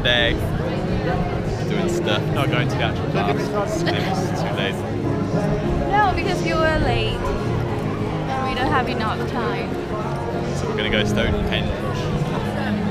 bath today. Doing stuff. Not going to the actual bath. It's too lazy. No, because you were late. We don't have enough time. So we're gonna go Stonehenge.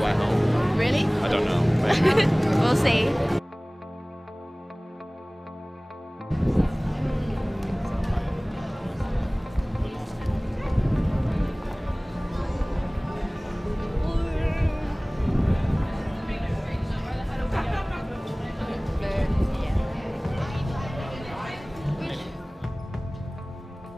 Well, Really? I don't know. Maybe. we'll see.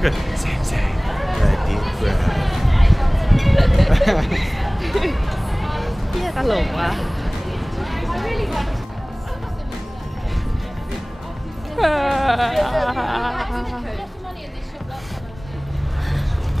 We're good. Same, same. Deep breath. เฮียตลกว่ะ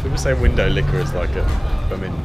People say window licker is like a, I mean,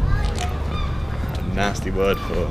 a nasty word for,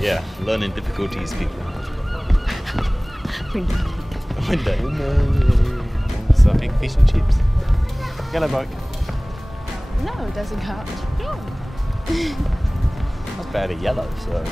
yeah, learning difficulties people. window. Window. Something fish and chips. Yellow bike. No, it doesn't count. Not bad at yellow, so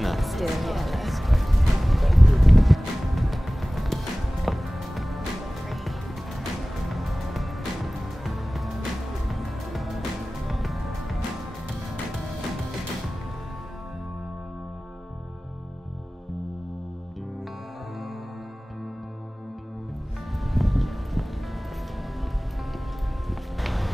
no. Still yellow.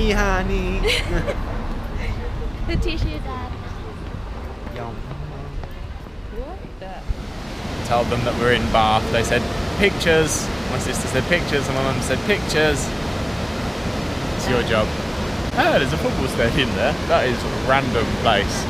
E honey. Who teach you that? Yum. What the? Tell them that we're in Bath. They said pictures. My sister said pictures, and my mum said pictures. It's your job. Oh, there's a football stadium there. That is a random place.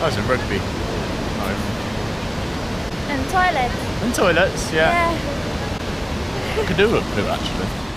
Oh, it's a rugby. Nice. And toilet. And toilets, yeah. Could do a poo actually.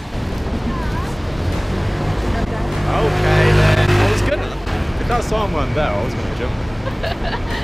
Okay then. I was gonna. If that song weren't there, I was gonna jump.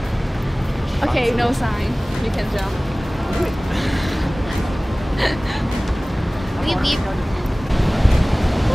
Okay, no sign. You can jump. beep beep.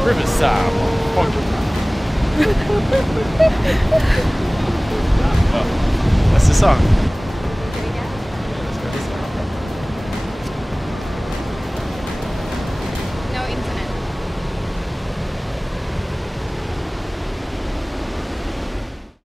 Riverside. Fuck you. That's the song.